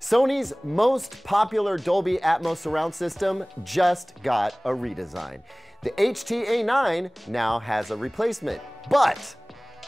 Sony's most popular Dolby Atmos surround system just got a redesign. The HT-A9 now has a replacement, but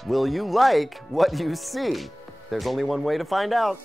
will you like what you see? There's only one way to find out.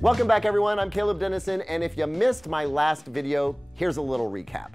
Welcome back everyone, I'm Caleb Denison, and if you missed my last video, here's a little recap.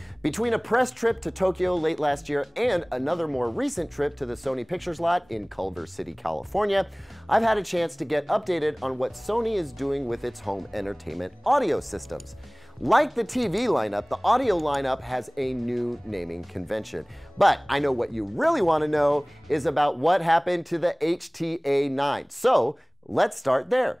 Between a press trip to Tokyo late last year and another more recent trip to the Sony Pictures lot in Culver City, California, I've had a chance to get updated on what Sony is doing with its home entertainment audio systems. Like the TV lineup, the audio lineup has a new naming convention. But I know what you really want to know is about what happened to the HT-A9. So let's start there.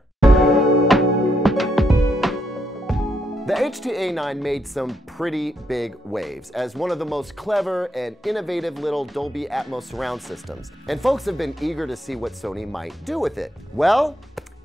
The HT-A9 made some pretty big waves as one of the most clever and innovative little Dolby Atmos surround systems, and folks have been eager to see what Sony might do with it. Well,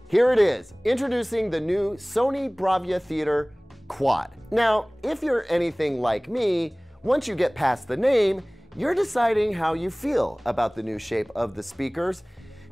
here it is, introducing the new Sony Bravia Theater Quad. Now, if you're anything like me, once you get past the name, you're deciding how you feel about the new shape of the speakers.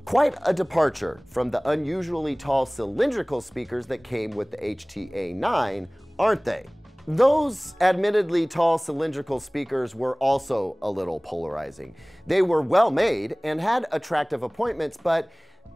Quite a departure from the unusually tall cylindrical speakers that came with the HT-A9, aren't they? Those admittedly tall cylindrical speakers were also a little polarizing. They were well made and had attractive appointments, but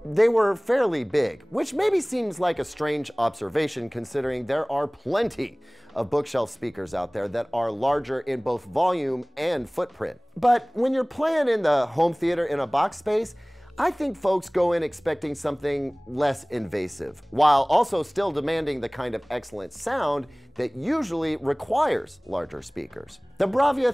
they were fairly big, which maybe seems like a strange observation considering there are plenty of bookshelf speakers out there that are larger in both volume and footprint. But when you're playing in the home theater in a box space, I think folks go in expecting something less invasive, while also still demanding the kind of excellent sound that usually requires larger speakers. The Bravia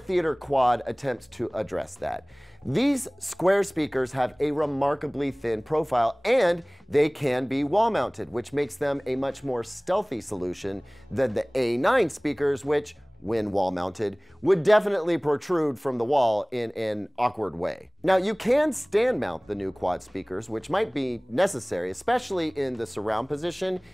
Theater Quad attempts to address that. These square speakers have a remarkably thin profile and they can be wall mounted, which makes them a much more stealthy solution than the A9 speakers, which when wall mounted, would definitely protrude from the wall in an awkward way. Now you can stand mount the new quad speakers, which might be necessary, especially in the surround position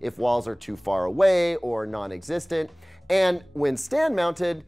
if walls are too far away or non-existent. And when stand mounted,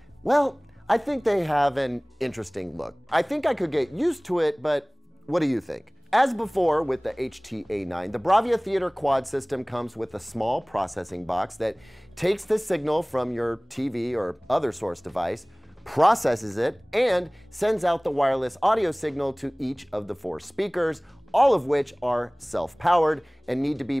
well, I think they have an interesting look. I think I could get used to it, but what do you think? As before with the HT-A9, the Bravia Theater Quad system comes with a small processing box that takes the signal from your TV or other source device, processes it, and sends out the wireless audio signal to each of the four speakers, all of which are self-powered and need to be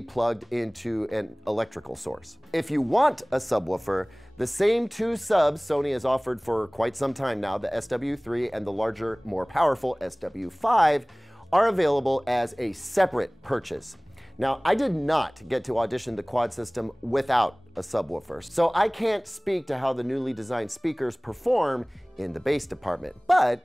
plugged into an electrical source. If you want a subwoofer, the same two subs Sony has offered for quite some time now, the SW3 and the larger, more powerful SW5, are available as a separate purchase. Now, I did not get to audition the quad system without a subwoofer, so I can't speak to how the newly designed speakers perform in the bass department, but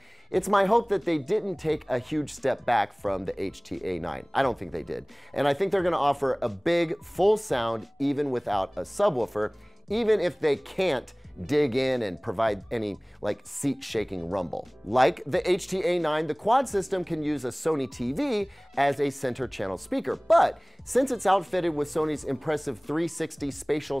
it's my hope that they didn't take a huge step back from the HT-A9. I don't think they did. And I think they're gonna offer a big, full sound even without a subwoofer, even if they can't dig in and provide any like seat shaking rumble. Like the HT-A9, the quad system can use a Sony TV as a center channel speaker, but since it's outfitted with Sony's impressive 360 spatial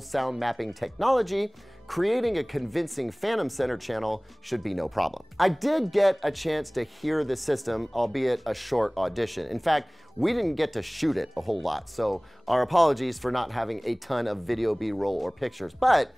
sound mapping technology, creating a convincing Phantom Center channel should be no problem. I did get a chance to hear the system, albeit a short audition. In fact, we didn't get to shoot it a whole lot, so our apologies for not having a ton of video B-roll or pictures, but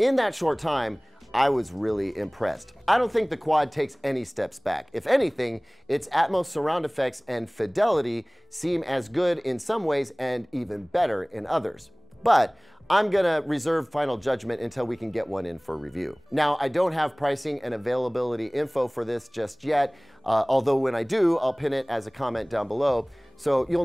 in that short time, I was really impressed. I don't think the quad takes any steps back. If anything, its Atmos surround effects and fidelity seem as good in some ways and even better in others. But I'm gonna reserve final judgment until we can get one in for review. Now, I don't have pricing and availability info for this just yet, uh, although when I do, I'll pin it as a comment down below, so you'll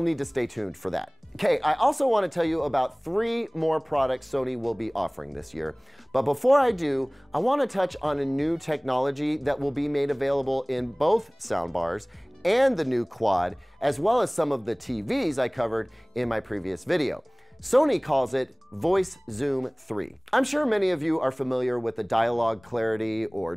need to stay tuned for that. Okay, I also want to tell you about three more products Sony will be offering this year. But before I do, I want to touch on a new technology that will be made available in both soundbars and the new quad, as well as some of the TVs I covered in my previous video. Sony calls it Voice Zoom 3. I'm sure many of you are familiar with the dialogue clarity or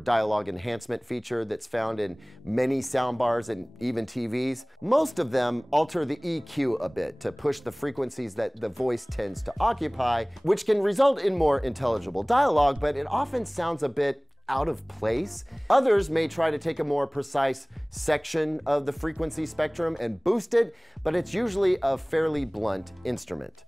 dialogue enhancement feature that's found in many soundbars and even TVs. Most of them alter the EQ a bit to push the frequencies that the voice tends to occupy, which can result in more intelligible dialogue, but it often sounds a bit out of place. Others may try to take a more precise section of the frequency spectrum and boost it, but it's usually a fairly blunt instrument.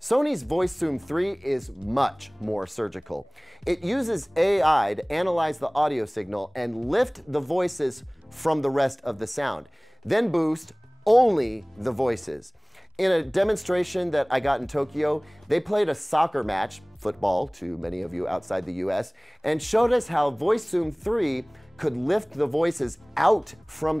Sony's Voice Zoom 3 is much more surgical. It uses AI to analyze the audio signal and lift the voices from the rest of the sound, then boost only the voices. In a demonstration that I got in Tokyo, they played a soccer match, football to many of you outside the US, and showed us how Voice Zoom 3 could lift the voices out from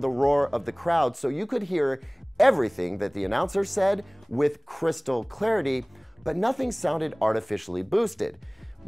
the roar of the crowd so you could hear everything that the announcer said with crystal clarity, but nothing sounded artificially boosted.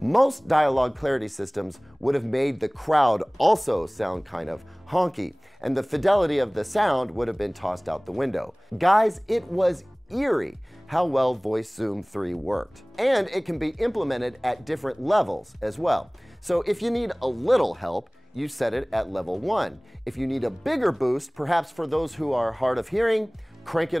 Most dialogue clarity systems would have made the crowd also sound kind of honky, and the fidelity of the sound would have been tossed out the window. Guys, it was eerie how well Voice Zoom 3 worked. And it can be implemented at different levels as well. So if you need a little help, you set it at level 1. If you need a bigger boost, perhaps for those who are hard of hearing, crank it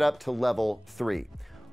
up to level 3.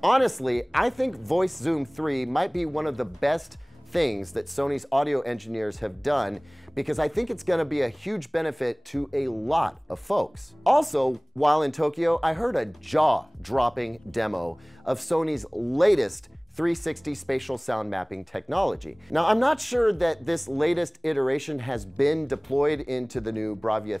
Honestly, I think Voice Zoom 3 might be one of the best things that Sony's audio engineers have done because I think it's going to be a huge benefit to a lot of folks. Also, while in Tokyo, I heard a jaw-dropping demo of Sony's latest 360 spatial sound mapping technology. Now, I'm not sure that this latest iteration has been deployed into the new Bravia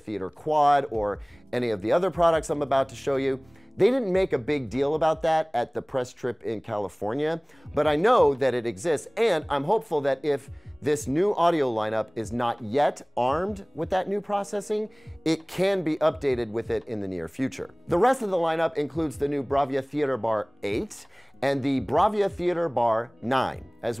Theater Quad or any of the other products I'm about to show you, they didn't make a big deal about that at the press trip in California, but I know that it exists, and I'm hopeful that if this new audio lineup is not yet armed with that new processing, it can be updated with it in the near future. The rest of the lineup includes the new Bravia Theater Bar 8 and the Bravia Theater Bar 9, as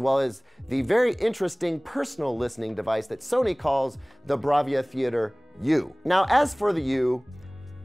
well as the very interesting personal listening device that Sony calls the Bravia Theater U. Now, as for the U,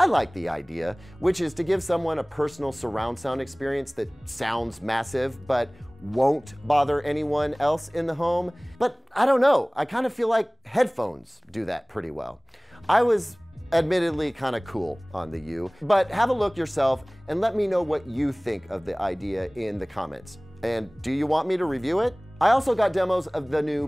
I like the idea, which is to give someone a personal surround sound experience that sounds massive, but won't bother anyone else in the home. But I don't know, I kind of feel like headphones do that pretty well. I was admittedly kind of cool on the U, but have a look yourself and let me know what you think of the idea in the comments. And do you want me to review it? I also got demos of the new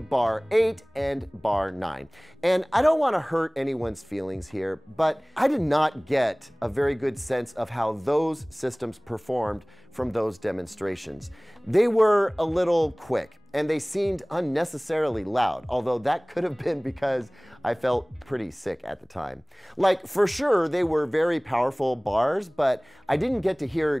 Bar 8 and Bar 9. And I don't want to hurt anyone's feelings here, but I did not get a very good sense of how those systems performed from those demonstrations. They were a little quick and they seemed unnecessarily loud, although that could have been because I felt pretty sick at the time. Like, for sure, they were very powerful bars, but I didn't get to hear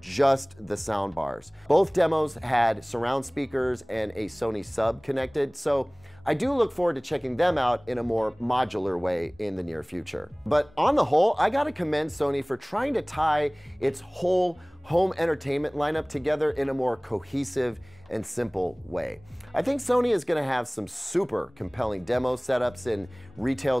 just the sound bars. Both demos had surround speakers and a Sony sub connected, so I do look forward to checking them out in a more modular way in the near future. But on the whole, I gotta commend Sony for trying to tie its whole home entertainment lineup together in a more cohesive and simple way. I think Sony is going to have some super compelling demo setups in retail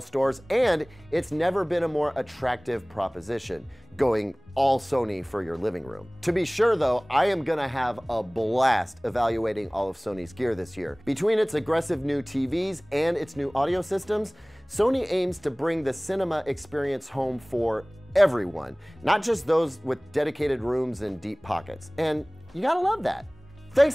stores, and it's never been a more attractive proposition going all Sony for your living room. To be sure though, I am gonna have a blast evaluating all of Sony's gear this year. Between its aggressive new TVs and its new audio systems, Sony aims to bring the cinema experience home for everyone, not just those with dedicated rooms and deep pockets. And you gotta love that. Thanks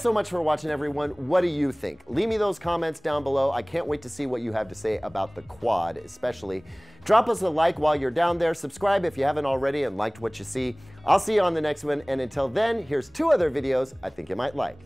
so much for watching, everyone. What do you think? Leave me those comments down below. I can't wait to see what you have to say about the quad, especially. Drop us a like while you're down there. Subscribe if you haven't already and liked what you see. I'll see you on the next one. And until then, here's two other videos I think you might like.